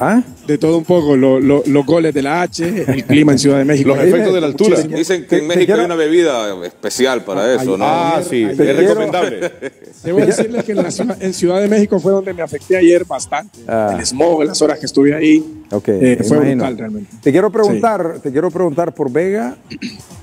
¿Ah? De todo un poco, los goles de la H, el clima en Ciudad de México. Los efectos de la altura. Dicen que en México hay una bebida especial para eso, ¿no? Ah, sí, es recomendable. Debo decirles que en, ciudad, de México fue donde me afecté ayer bastante. Ah. El smog, las horas que estuve ahí, Ok. eh, fue brutal realmente. Te quiero preguntar, te quiero preguntar por Vega,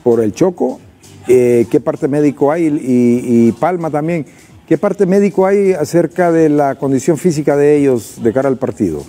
por el Choco, eh, qué parte médico hay y, y Palma también. ¿Qué parte médico hay acerca de la condición física de ellos de cara al partido?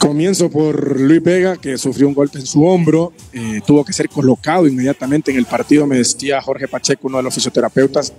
Comienzo por Luis Vega, que sufrió un golpe en su hombro, eh, tuvo que ser colocado inmediatamente en el partido, me decía Jorge Pacheco, uno de los fisioterapeutas,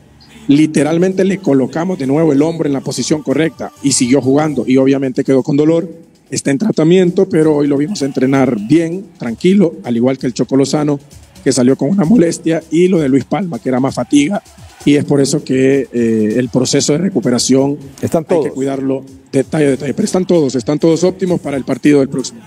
literalmente le colocamos de nuevo el hombro en la posición correcta y siguió jugando y obviamente quedó con dolor, está en tratamiento, pero hoy lo vimos entrenar bien, tranquilo, al igual que el Chocolozano, que salió con una molestia, y lo de Luis Palma, que era más fatiga, y es por eso que eh, el proceso de recuperación están todos. hay que cuidarlo detalle a detalle. Pero están todos, están todos óptimos para el partido del próximo.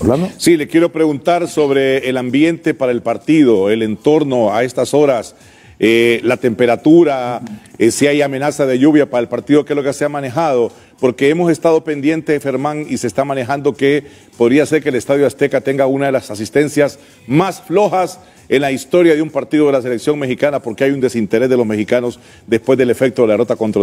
¿Orlando? Sí, le quiero preguntar sobre el ambiente para el partido, el entorno a estas horas, eh, la temperatura, eh, si hay amenaza de lluvia para el partido, qué es lo que se ha manejado, porque hemos estado pendientes, Fermán, y se está manejando que podría ser que el Estadio Azteca tenga una de las asistencias más flojas en la historia de un partido de la selección mexicana porque hay un desinterés de los mexicanos después del efecto de la derrota contra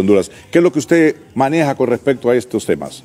Honduras. ¿Qué es lo que usted maneja con respecto a estos temas?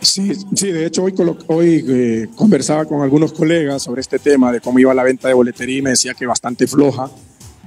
Sí, sí, de hecho hoy, hoy eh, conversaba con algunos colegas sobre este tema de cómo iba la venta de boletería y me decía que bastante floja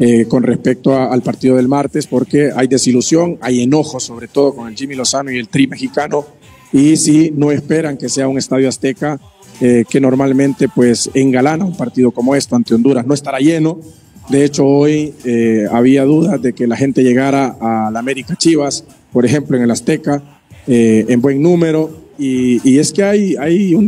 eh, con respecto al partido del martes porque hay desilusión, hay enojo sobre todo con el Jimmy Lozano y el Tri mexicano y si no esperan que sea un estadio azteca eh, que normalmente pues engalana un partido como esto ante Honduras. No estará lleno. De hecho, hoy eh, había dudas de que la gente llegara a la América Chivas, por ejemplo, en el Azteca, en buen número. Y, es que hay un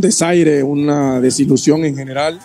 desaire, una desilusión en general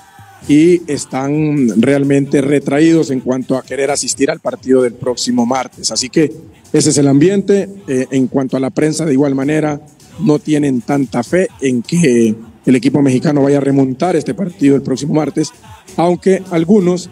y están realmente retraídos en cuanto a querer asistir al partido del próximo martes. Así que ese es el ambiente. en cuanto a la prensa, de igual manera, no tienen tanta fe en que el equipo mexicano vaya a remontar este partido el próximo martes, aunque algunos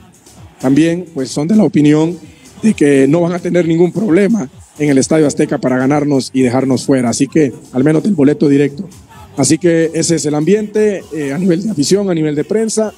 también pues, son de la opinión de que no van a tener ningún problema en el Estadio Azteca para ganarnos y dejarnos fuera, así que al menos del boleto directo. Así que ese es el ambiente eh, a nivel de afición, a nivel de prensa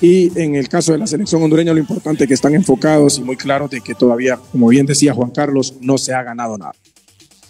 y en el caso de la selección hondureña lo importante es que están enfocados y muy claros de que todavía, como bien decía Juan Carlos, no se ha ganado nada.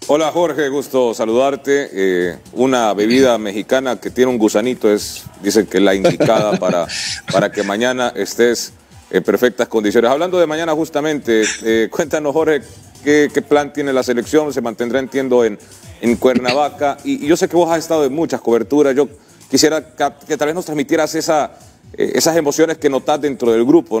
Hola Jorge, gusto saludarte. Eh, una bebida mexicana que tiene un gusanito es, dicen que la indicada para, para que mañana estés en perfectas condiciones. Hablando de mañana justamente, eh, cuéntanos Jorge, ¿qué, plan tiene la selección? Se mantendrá, entiendo, en, en Cuernavaca. Y, yo sé que vos has estado en muchas coberturas. Yo quisiera que, tal vez nos transmitieras esa, eh, esas emociones que notas dentro del grupo,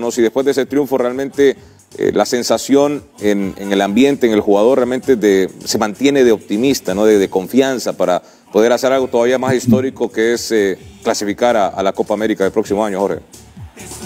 ¿no? Si después de ese triunfo realmente eh, la sensación en, el ambiente, en el jugador, realmente se mantiene de optimista, ¿no? de, confianza para poder hacer algo todavía más histórico que es eh, clasificar a, la Copa América del próximo año, Jorge.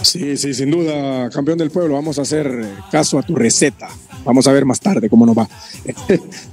Sí, sí, sin duda, campeón del pueblo, vamos a hacer caso a tu receta. Vamos a ver más tarde cómo nos va.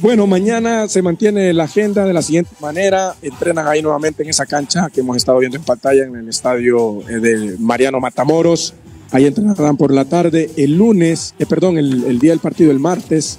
bueno, mañana se mantiene la agenda de la siguiente manera. Entrenan ahí nuevamente en esa cancha que hemos estado viendo en pantalla en el estadio de Mariano Matamoros. Ahí entrenarán por la tarde. El lunes, eh, perdón, el, día del partido, el martes,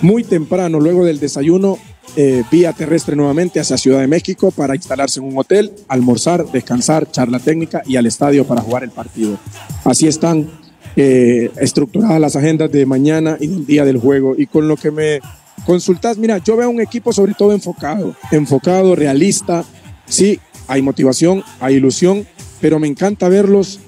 muy temprano, luego del desayuno, eh, vía terrestre nuevamente hacia Ciudad de México para instalarse en un hotel, almorzar, descansar, charla técnica y al estadio para jugar el partido. Así están eh, estructuradas las agendas de mañana y del día del juego. Y con lo que me consultas, mira, yo veo un equipo sobre todo enfocado, enfocado, realista. Sí, hay motivación, hay ilusión, pero me encanta verlos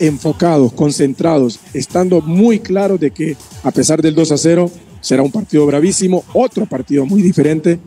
enfocados, concentrados, estando muy claros de que a pesar del 2 a 0 será un partido bravísimo, otro partido muy diferente.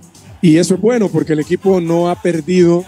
Y eso es bueno porque el equipo no ha perdido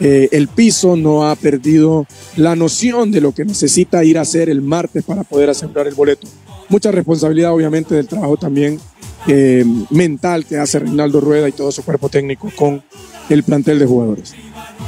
eh, el piso, no ha perdido la noción de lo que necesita ir a hacer el martes para poder asegurar el boleto. Mucha responsabilidad obviamente del trabajo también eh, mental que hace Reinaldo Rueda y todo su cuerpo técnico con el plantel de jugadores.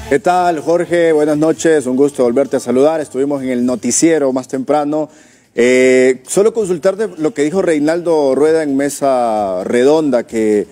¿Qué tal, Jorge? Buenas noches, un gusto volverte a saludar. Estuvimos en el noticiero más temprano. Eh, solo consultarte lo que dijo Reinaldo Rueda en mesa redonda, que,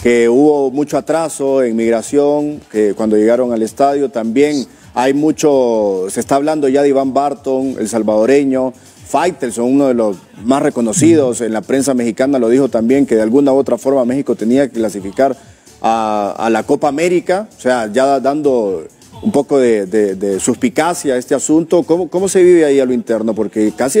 que hubo mucho atraso en migración, que cuando llegaron al estadio también hay mucho, se está hablando ya de Iván Barton, el salvadoreño, Faitelson, uno de los más reconocidos en la prensa mexicana, lo dijo también, que de alguna u otra forma México tenía que clasificar a, la Copa América, o sea, ya dando un poco de, suspicacia a este asunto. ¿Cómo, ¿Cómo, se vive ahí a lo interno? Porque casi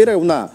era una,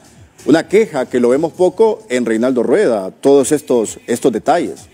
una queja que lo vemos poco en Reinaldo Rueda, todos estos, estos detalles.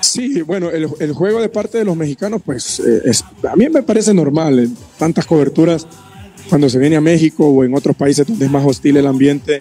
Sí, bueno, el, juego de parte de los mexicanos, pues eh, a mí me parece normal, en tantas coberturas cuando se viene a México o en otros países donde es más hostil el ambiente,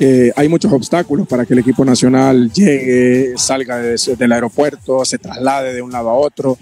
eh, hay muchos obstáculos para que el equipo nacional llegue, salga del aeropuerto, se traslade de un lado a otro,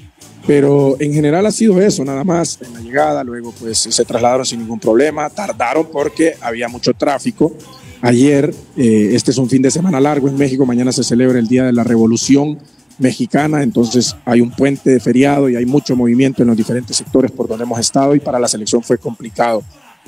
pero en general ha sido eso, nada más en la llegada, luego pues se trasladaron sin ningún problema, tardaron porque había mucho tráfico. Ayer, eh, este es un fin de semana largo en México, mañana se celebra el Día de la Revolución Mexicana, entonces hay un puente de feriado y hay mucho movimiento en los diferentes sectores por donde hemos estado y para la selección fue complicado.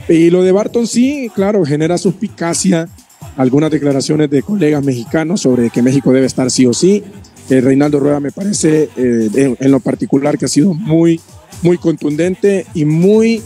Y lo de Barton sí, claro, genera suspicacia, algunas declaraciones de colegas mexicanos sobre que México debe estar sí o sí. Eh, Reinaldo Rueda me parece eh, en, lo particular que ha sido muy, muy contundente y muy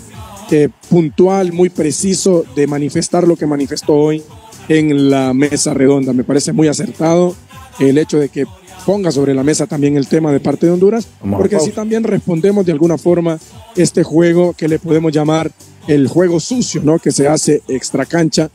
eh, puntual, muy preciso de manifestar lo que manifestó hoy en la mesa redonda. Me parece muy acertado el hecho de que ponga sobre la mesa también el tema de parte de Honduras, porque así también respondemos de alguna forma este juego que le podemos llamar el juego sucio, ¿no? Que se hace extra cancha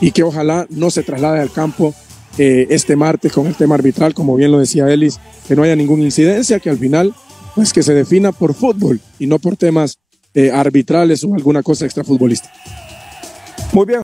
y que ojalá no se traslade al campo eh, este martes con el tema arbitral, como bien lo decía Ellis, que no haya ninguna incidencia, que al final, pues que se defina por fútbol y no por temas eh, arbitrales o alguna cosa extrafutbolista. Muy bien.